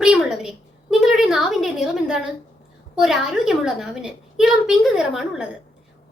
പ്രിയമുള്ളവരെ നിങ്ങളുടെ നാവിന്റെ നിറം എന്താണ്? ഒരാരോഗ്യമുള്ള നാവിന് ഇളം പിങ്ക് നിറമാണ് ഉള്ളത്.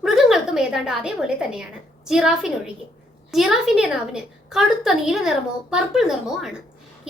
മൃഗങ്ങൾക്കും ഏതാണ്ട് അതേപോലെ തന്നെയാണ് ജിറാഫിനൊഴികെ. ജിറാഫിന്റെ നാവിന് കടുത്ത നീല നിറമോ പർപ്പിൾ നിറമോ ആണ്.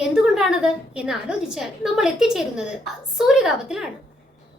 എന്തുകൊണ്ടാണത് എന്ന് ആലോചിച്ചാൽ നമ്മൾ എത്തിച്ചേരുന്നത് സൂര്യതാപത്തിലാണ്.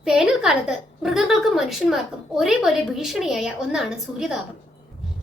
വേനൽക്കാലത്ത് മൃഗങ്ങൾക്കും മനുഷ്യന്മാർക്കും ഒരേപോലെ ഭീഷണിയായ ഒന്നാണ് സൂര്യതാപം.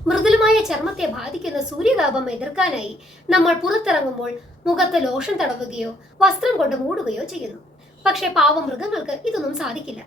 മൃദുലമായ ചർമ്മത്തെ ബാധിക്കുന്ന സൂര്യതാപം എതിർക്കാനായി നമ്മൾ പുറത്തിറങ്ങുമ്പോൾ മുഖത്ത് ലോഷൻ തടവുകയോ വസ്ത്രം കൊണ്ട് മൂടുകയോ ചെയ്യുന്നു. പക്ഷേ പാവം മൃഗങ്ങൾക്ക് ഇതൊന്നും സാധിക്കില്ല.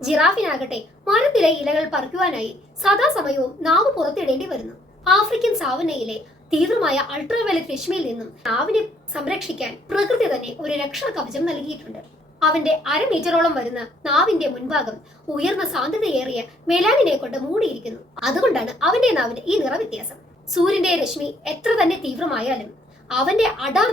ജിറാഫിനാകട്ടെ മരത്തിലെ ഇലകൾ പറിക്കുവാനായി സദാസമയവും നാവ് പുറത്തിടേണ്ടി വരുന്നു. ആഫ്രിക്കൻ സാവനയിലെ തീവ്രമായ അൾട്രാവയലറ്റ് രശ്മിയിൽ നിന്നും നാവിനെ സംരക്ഷിക്കാൻ പ്രകൃതി തന്നെ ഒരു രക്ഷാ കവചം നൽകിയിട്ടുണ്ട്. അവന്റെ അരമീറ്ററോളം വരുന്ന നാവിന്റെ മുൻഭാഗം ഉയർന്ന സാന്ദ്രതയേറിയ മെലാനിനെ കൊണ്ട് മൂടിയിരിക്കുന്നു. അതുകൊണ്ടാണ് അവന്റെ നാവിന് ഈ നിറവ്യത്യാസം സൂര്യന്റെ രശ്മി എത്ര തന്നെ തീവ്രമായാലും അവന്റെ അടാർ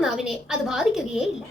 നാവിനെ അത് ബാധിക്കുകയേയില്ല.